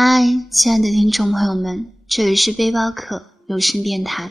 嗨，亲爱的听众朋友们，这里是背包客有声电台，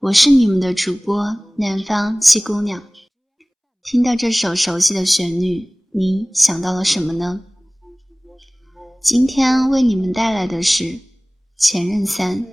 我是你们的主播南方七姑娘。听到这首熟悉的旋律，你想到了什么呢？今天为你们带来的是《前任三》，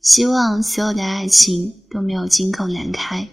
希望所有的爱情都没有金口难开。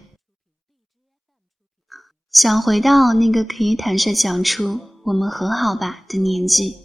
想回到那个可以坦率讲出“我们和好吧”的年纪。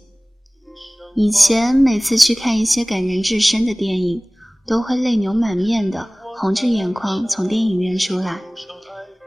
以前每次去看一些感人至深的电影，都会泪流满面的，红着眼眶从电影院出来。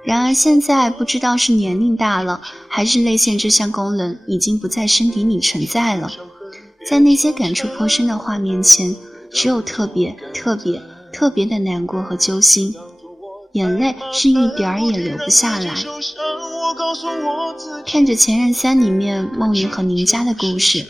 然而现在不知道是年龄大了，还是泪腺这项功能已经不在身体里存在了，在那些感触颇深的画面前，只有特别特别特别的难过和揪心，眼泪是一点儿也流不下来。看着《前任三》里面梦云和宁家的故事。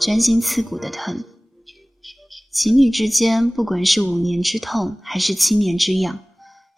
钻心刺骨的疼，情侣之间，不管是五年之痛还是七年之痒，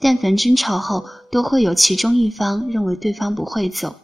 但凡争吵后，都会有其中一方认为对方不会走，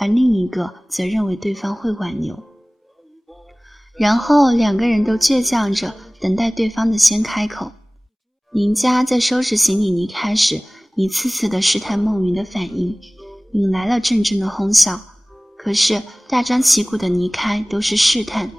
而另一个则认为对方会挽留，然后两个人都倔强着等待对方的先开口。林家在收拾行李离开时，一次次的试探孟云的反应，引来了阵阵的哄笑。可是大张旗鼓的离开都是试探。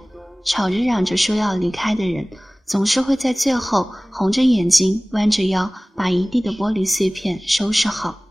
吵着嚷着说要离开的人，总是会在最后红着眼睛、弯着腰，把一地的玻璃碎片收拾好。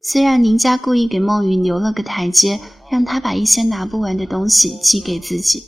虽然宁家故意给孟云留了个台阶，让他把一些拿不完的东西寄给自己，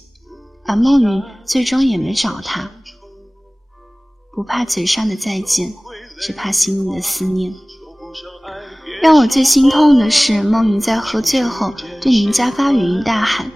而孟云最终也没找他。不怕嘴上的再见，只怕心里的思念。让我最心痛的是，孟云在喝醉后对宁家发语音大喊。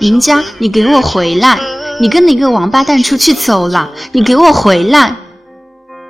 林家，你给我回来！你跟那个王八蛋出去走了，你给我回来！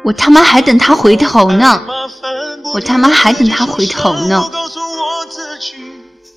我他妈还等他回头呢！我他妈还等他回头呢！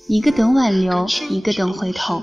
一个等挽留，一个等回头，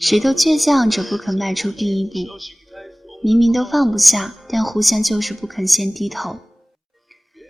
谁都倔强着不肯迈出第一步。明明都放不下，但互相就是不肯先低头。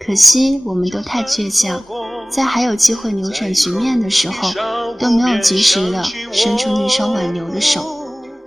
可惜我们都太倔强，在还有机会扭转局面的时候，都没有及时的伸出那双挽留的手，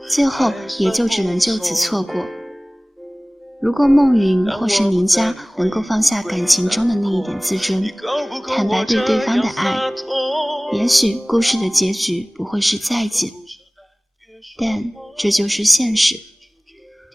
最后也就只能就此错过。如果孟云或是宁家能够放下感情中的那一点自尊，坦白对对方的爱，也许故事的结局不会是再见。但这就是现实，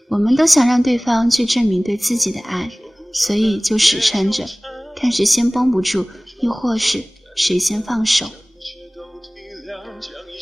我们都想让对方去证明对自己的爱。所以就死撑着，看谁先绷不住，又或是谁先放手。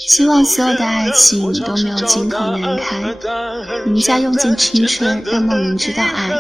希望所有的爱情都没有金口难开。宁家用尽青春让梦云知道爱，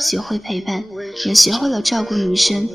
学会陪伴，也学会了照顾女生。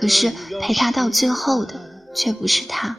可是陪她到最后的却不是他。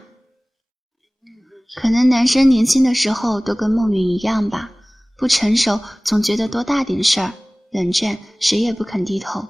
可能男生年轻的时候都跟梦云一样吧，不成熟，总觉得多大点事儿。冷战，谁也不肯低头，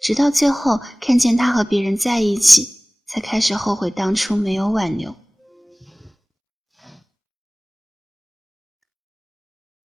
直到最后看见他和别人在一起，才开始后悔当初没有挽留。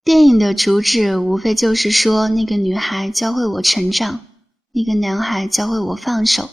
电影的主旨无非就是说，那个女孩教会我成长，那个男孩教会我放手。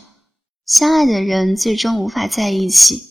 相爱的人最终无法在一起，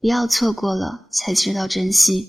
不要错过了才知道珍惜，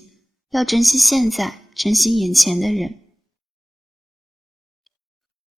要珍惜现在，珍惜眼前的人。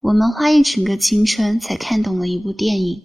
我们花一整个青春才看懂了一部电影，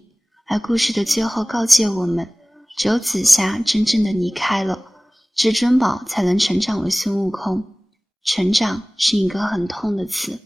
而故事的最后告诫我们：只有紫霞真正的离开了，至尊宝才能成长为孙悟空。成长是一个很痛的词。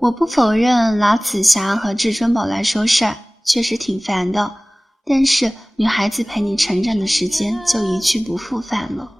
我不否认拿紫霞和至尊宝来说事儿，确实挺烦的。但是女孩子陪你成长的时间就一去不复返了，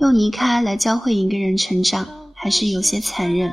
用离开来教会一个人成长。还是有些残忍。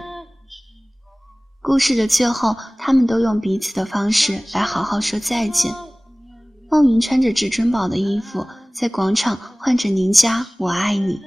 故事的最后，他们都用彼此的方式来好好说再见。梦云穿着至尊宝的衣服，在广场唤着宁家“我爱你”。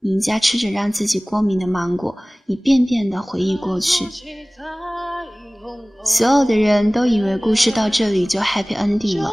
宁家吃着让自己过敏的芒果，一遍遍的回忆过去。所有的人都以为故事到这里就 happy ending 了，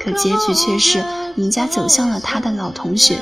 可结局却是宁家走向了他的老同学，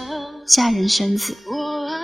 嫁人生子。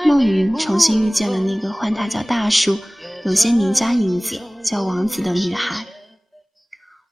孟云重新遇见了那个唤他叫大叔、有些宁家影子叫王子的女孩。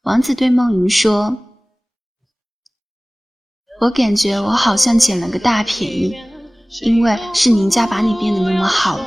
王子对孟云说：“我感觉我好像捡了个大便宜，因为是宁家把你变得那么好的。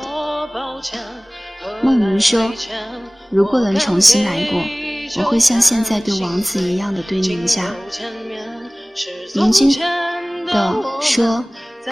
梦云说：“如果能重新来过，我会像现在对王子一样的对宁家。”宁静的说：“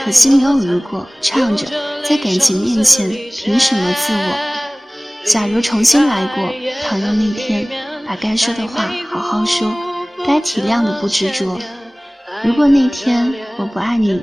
可惜没有如果。”唱着，在感情面前，凭什么自我？假如重新来过，倘若那天把该说的话好好说，该体谅的不执着。如果那天我不爱你，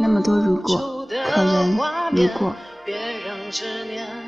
那么多如果，可能如果，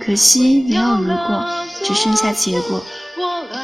可惜没有如果，只剩下结果。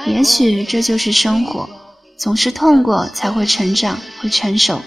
也许这就是生活，总是痛过才会成长，会成熟。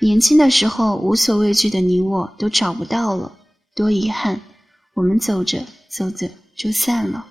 年轻的时候无所畏惧的你我都找不到了，多遗憾。我们走着走着。就散了。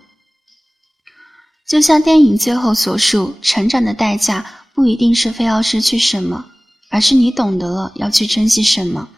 就像电影最后所述，成长的代价不一定是非要失去什么，而是你懂得了要去珍惜什么。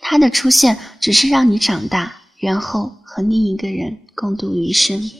他的出现只是让你长大，然后和另一个人共度余生。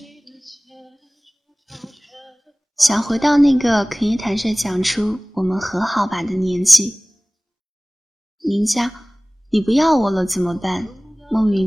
想回到那个可以坦率讲出“我们和好吧”的年纪。林家，你不要我了怎么办？梦云。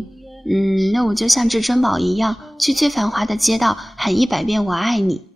嗯，那我就像至尊宝一样，去最繁华的街道喊一百遍我爱你。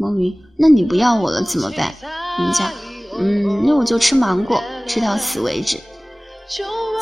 梦云，那你不要我了怎么办？人家，嗯，那我就吃芒果，吃到死为止。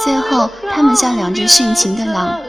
最后，他们像两只殉情的狼。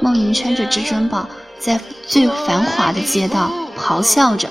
梦云穿着至尊宝，在最繁华的街道咆哮着，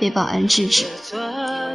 被保安制止。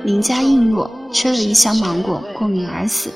林家应若吃了一箱芒果，过敏而死。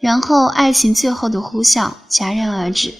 然后，爱情最后的呼啸戛然而止。《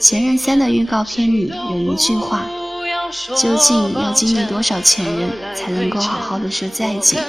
前任三》的预告片里有一句话：“究竟要经历多少前任，才能够好好的说再见？”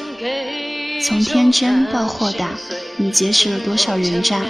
从天真到豁达，你结识了多少人渣？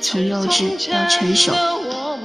从幼稚到成熟，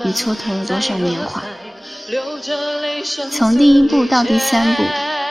你蹉跎了多少年华？从第一部到第三部。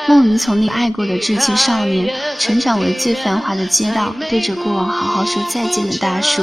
梦云从你爱过的稚气少年，成长为最繁华的街道，对着过往好好说再见的大叔，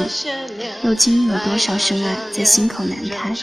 又经历了多少深爱，在心口难开。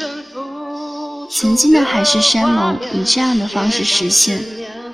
曾经的海誓山盟，以这样的方式实现，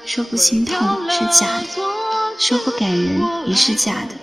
说不心痛是假的，说不感人也是假的。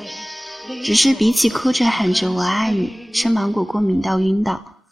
只是比起哭着喊着我爱你，吃芒果过敏到晕倒，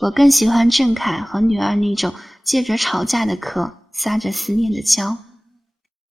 我更喜欢郑恺和女二那种借着吵架的壳，撒着思念的娇。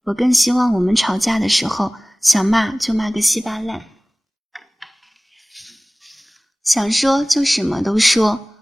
我更希望我们吵架的时候，想骂就骂个稀巴烂，想说就什么都说，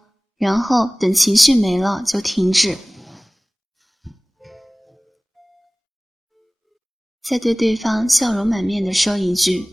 然后等情绪没了就停止，再对对方笑容满面的说一句：“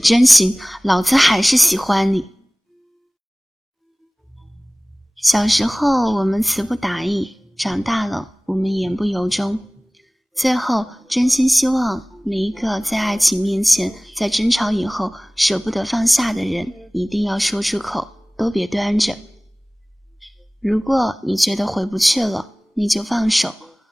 真行，老子还是喜欢你。”小时候我们词不达意，长大了我们言不由衷。最后，真心希望每一个在爱情面前、在争吵以后舍不得放下的人，一定要说出口，都别端着。如果你觉得回不去了，你就放手；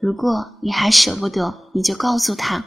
如果你还舍不得，你就告诉他：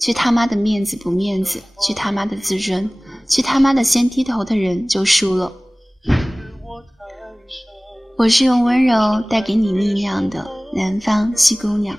去他妈的面子不面子，去他妈的自尊，去他妈的先低头的人就输了。我是用温柔带给你力量的南方西姑娘。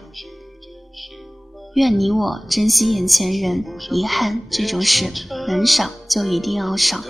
愿你我珍惜眼前人，遗憾这种事能少就一定要少。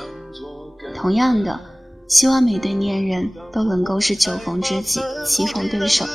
同样的，希望每对恋人都能够是酒逢知己，棋逢对手，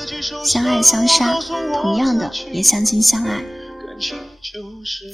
相爱相杀。同样的，也相亲相爱。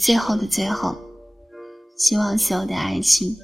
最后的最后，希望所有的爱情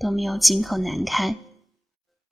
都没有金口难开。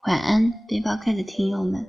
晚安，背包客的听友们。